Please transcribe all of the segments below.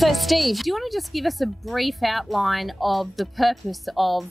So, Steve, do you want to just give us a brief outline of the purpose of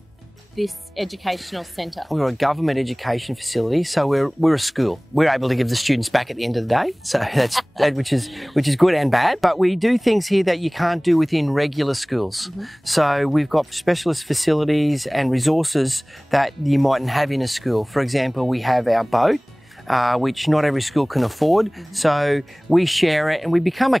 this educational centre? We're a government education facility, so we're we're a school. We're able to give the students back at the end of the day, so that's that, which is which is good and bad. But we do things here that you can't do within regular schools. Mm-hmm. So we've got specialist facilities and resources that you mightn't have in a school. For example, we have our boat uh, which not every school can afford. Mm-hmm. So we share it and we become a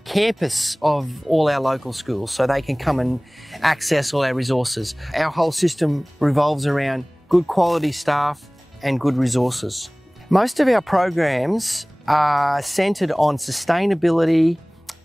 campus of all our local schools so they can come and access all our resources. Our whole system revolves around good quality staff and good resources. Most of our programs are centred on sustainability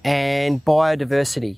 and biodiversity.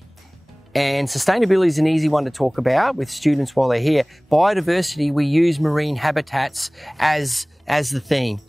And sustainability is an easy one to talk about with students while they're here. Biodiversity, we use marine habitats as, as the theme.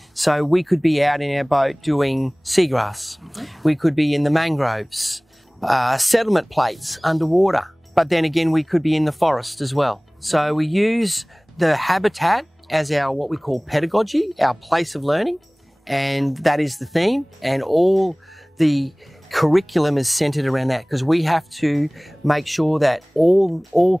So we could be out in our boat doing seagrass. We could be in the mangroves, uh, settlement plates underwater. But then again, we could be in the forest as well. So we use the habitat as our what we call pedagogy, our place of learning, and that is the theme. And all the curriculum is centered around that because we have to make sure that all all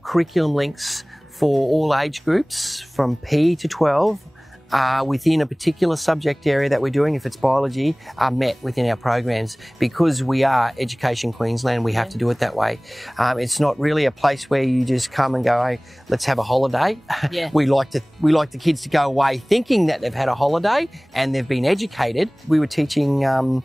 curriculum links for all age groups from P to 12 uh, within a particular subject area that we're doing, if it's biology, are met within our programs. Because we are Education Queensland, we have to do it that way. Um, it's not really a place where you just come and go, hey, let's have a holiday. Yeah. we like to we like the kids to go away thinking that they've had a holiday and they've been educated. We were teaching. Um,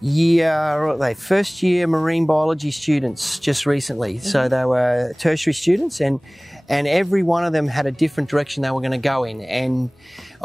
year, they first year marine biology students just recently. Mm-hmm. So they were tertiary students, and and every one of them had a different direction they were going to go in. And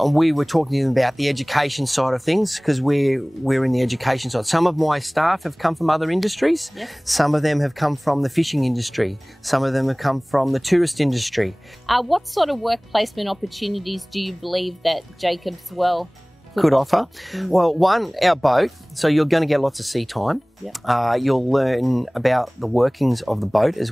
we were talking to them about the education side of things because we're we're in the education side. Some of my staff have come from other industries. Yes. Some of them have come from the fishing industry. Some of them have come from the tourist industry. Uh, what sort of work placement opportunities do you believe that Jacob's Well could, offer. Mm. Well, one, our boat, so you're going to get lots of sea time. Yep. Uh, you'll learn about the workings of the boat as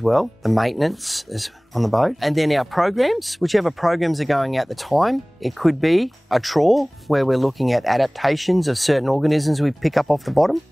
well, the maintenance is on the boat. And then our programs, whichever programs are going at the time, it could be a trawl where we're looking at adaptations of certain organisms we pick up off the bottom.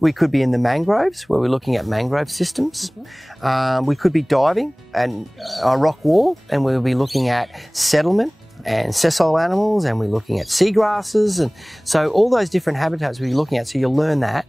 We could be in the mangroves where we're looking at mangrove systems. Mm-hmm. Um, we could be diving and a rock wall and we'll be looking at settlement and sessile animals and we're looking at seagrasses and so all those different habitats we're looking at so you'll learn that.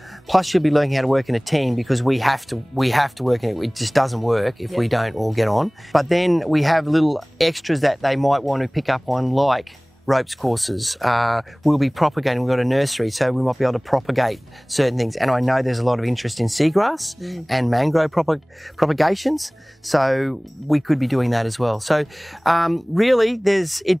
Plus you'll be learning how to work in a team because we have to we have to work in it. It just doesn't work if yep. we don't all get on. But then we have little extras that they might want to pick up on like ropes courses. Uh, we'll be propagating. We've got a nursery, so we might be able to propagate certain things. And I know there's a lot of interest in seagrass mm. and mangrove propag- propagations, so we could be doing that as well. So um, really, there's it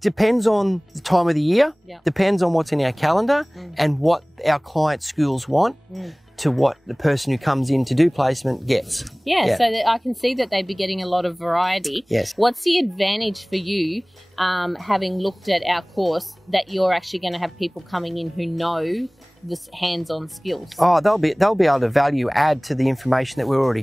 depends on the time of the year, yeah. depends on what's in our calendar mm. and what our client schools want. Mm to what the person who comes in to do placement gets. Yeah, yeah. so I can see that they'd be getting a lot of variety. Yes. What's the advantage for you, um, having looked at our course, that you're actually going to have people coming in who know this hands-on skills? Oh, they'll be they'll be able to value add to the information that we're already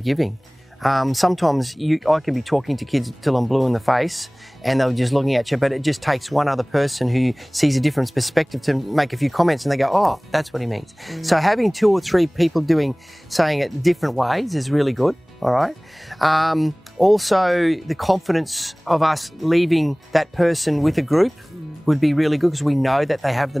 giving. Um, sometimes you, I can be talking to kids till I'm blue in the face and they're just looking at you, but it just takes one other person who sees a different perspective to make a few comments and they go, oh, that's what he means. Mm. So having two or three people doing, saying it different ways is really good, all right? Um, also, the confidence of us leaving that person with a group mm. would be really good because we know that they have the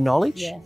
knowledge. Yeah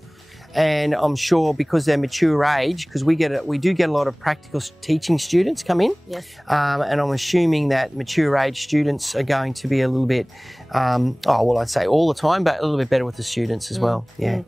and I'm sure because they're mature age, because we get a, we do get a lot of practical teaching students come in, yes. Um, and I'm assuming that mature age students are going to be a little bit, um, oh well, I'd say all the time, but a little bit better with the students as mm. well. Yeah. Mm.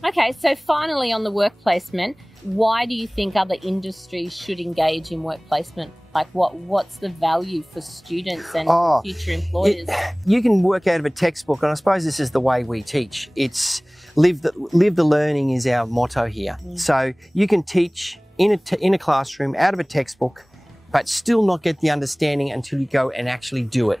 Okay, so finally on the work placement, why do you think other industries should engage in work placement? Like what what's the value for students and oh, future employers? It, you can work out of a textbook, and I suppose this is the way we teach. It's live the, live the learning is our motto here. Mm. So you can teach in a, t- in a classroom out of a textbook, but still not get the understanding until you go and actually do it.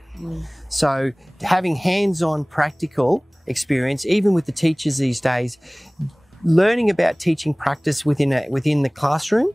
Mm. So having hands-on practical experience, even with the teachers these days, learning about teaching practice within a, within the classroom,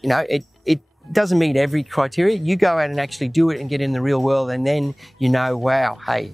you know, it, it doesn't meet every criteria. You go out and actually do it and get in the real world, and then you know, wow, hey,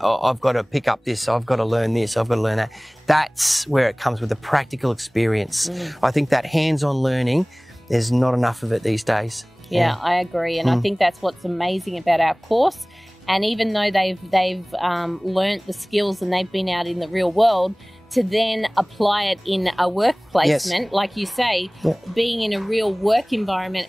I've got to pick up this, I've got to learn this, I've got to learn that. That's where it comes with the practical experience. Mm. I think that hands on learning there's not enough of it these days. Yeah, I agree, and I think that's what's amazing about our course. And even though they've they've um, learnt the skills and they've been out in the real world, to then apply it in a work placement, like you say, being in a real work environment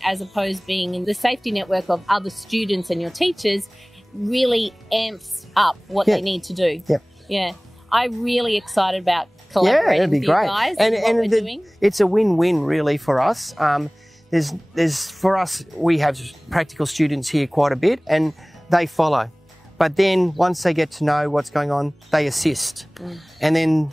as opposed being in the safety network of other students and your teachers, really amps up what Yeah. they need to do. Yep. Yeah, I'm really excited about Yeah, collaborating that'd be with great. you guys and, what we're the- doing. it's a win-win really for us. Um, there's, there's for us, we have practical students here quite a bit, and they follow. But then once they get to know what's going on, they assist, Mm. and then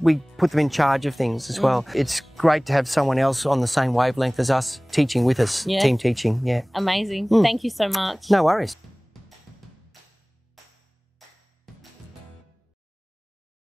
we put them in charge of things as well. It's great to have someone else on the same wavelength as us teaching with us, Yeah. team teaching. Yeah, Amazing. Hmm. Thank you so much. no worries.